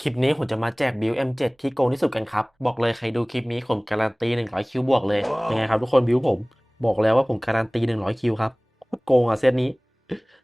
คลิปนี้ผมจะมาแจกบิล M7 ที่โกงที่สุดกันครับ บอกเลยใครดูคลิปนี้ผมการันตี 100 คิวบวกเลย ยังไงครับทุกคนบิลผม บอกแล้วว่าผมการันตี 100 คิวครับโคตรโกงอะเซตนี้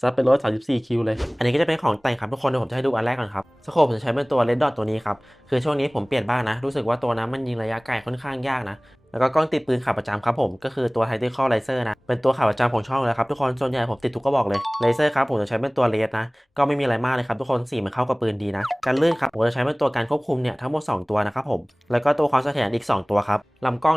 ซัดเป็น134คิวเลย อันนี้ก็จะเป็นของแต่งครับทุกคนเดี๋ยวผมจะให้ดูอันแรกก่อนครับสโคปผมจะใช้เป็นตัว Red Dot ตัวนี้ครับ คือช่วงนี้ผมเปลี่ยนบ้างนะ รู้สึกว่าตัวนั้นมันยิงระยะไกลค่อนข้างยากนะ แล้วก็กล้องติดปืนขับประจำครับผมก็คือตัว Tactical Laser นะ เป็นตัวขับประจำของช่องเลยครับทุกคนส่วนใหญ่ผมติดทุกกระบอกเลยเลเซอร์ครับผมจะใช้เป็นตัวเลสนะ ก็ไม่มีอะไรมากเลยครับทุกคนสีมันเข้ากับปืนดีนะการลื่นครับผมจะใช้เป็นตัวการควบคุมเนี่ยทั้งหมด 2 ตัวนะครับผมแล้วก็ตัวความเสถียรอีก 2 ตัวครับลำกล้อง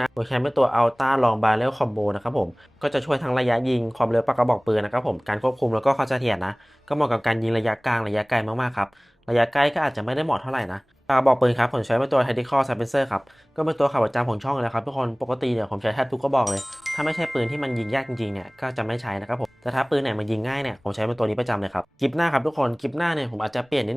นะผมใช้เป็นตัว Ultra Long Barrel Combo นะครับผมก็จะช่วยทั้งระยะยิงความเร็วปากกระบอกปืนนะครับผมการควบคุมแล้วก็ความเสถียรนะ ก็เหมาะกับการยิงระยะกลางระยะไกลมากๆครับระยะใกล้ก็อาจจะไม่ได้เหมาะเท่าไหร่นะ บอกปืนครับผมใช้เป็นตัว Tactical Silencer ครับ ก็เป็นตัวขับประจำของช่องเลยครับทุกคนปกติเนี่ยผมใช้แทบทุกกระบอกเลย ถ้าไม่ใช่ปืนที่มันยิงยากจริงๆเนี่ยก็จะไม่ใช้นะครับผมแต่ถ้าปืนไหนมันยิงง่ายเนี่ยผมใช้เป็นตัวนี้ประจำเลยครับกิฟหน้าครับทุกคนกิฟหน้าเนี่ยผมอาจจะเปลี่ยนนิด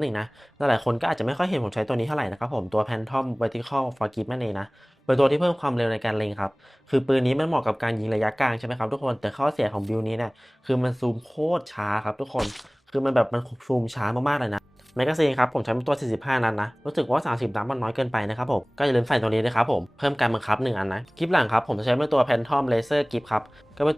หนึ่งนะหลายๆคนก็อาจจะไม่ค่อยเห็นผมใช้ตัวนี้เท่าไหร่นะครับผมตัว Phantom Vertical for Grip นั่นเองนะเป็นตัวที่เพิ่มความเร็วในการเล็งครับคือปืนนี้มันเหมาะกับการยิงระยะกลางใช่ไหมครับทุกคนแต่ข้อเสียของบิลนี้เนี่ยคือมันซูมโคตรช้าครับทุกคนคือมันแบบมันซูมช้ามากๆเลยนะ แมกกาซีนครับผมใช้เป็นตัว 45 นัดนนะรู้สึกว่า 30 นัดมันน้อยเกินไปนะครับผมก็อย่าลืมใส่ตัวนี้ด้วยครับผมเพิ่มการบังคับ 1 อันนะกิฟหลังครับผมจะใช้เป็นตัว Phantom Laser Grip ครับก็เป็น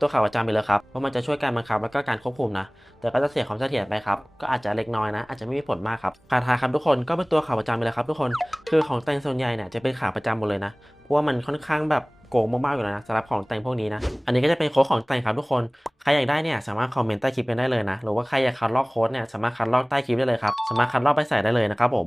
ตัวข่าวประจำไปเลยครับเพราะมันจะช่วยการบังคับแล้วก็การควบคุมนะ แต่ก็จะเสียความเสถียรไปครับก็อาจจะเล็กน้อยนะ อาจจะไม่มีผลมากครับขาทาครับทุกคนก็เป็นตัวข่าวประจำไปเลยครับทุกคนคือของแต่งส่วนใหญ่เนี่ยจะเป็นข่าวประจำหมดเลยนะเพราะว่ามันค่อนข้างแบบ โกงมากๆอยู่แล้วนะสำหรับของแต่งพวกนี้นะ อันนี้ก็จะเป็นโค้ดของแต่งครับทุกคน ใครอยากได้เนี่ยสามารถคอมเมนต์ใต้คลิปกันได้เลยนะ หรือว่าใครอยากคัดลอกโค้ดเนี่ยสามารถคัดลอกใต้คลิปได้เลยครับ สามารถคัดลอกไปใส่ได้เลยนะครับผม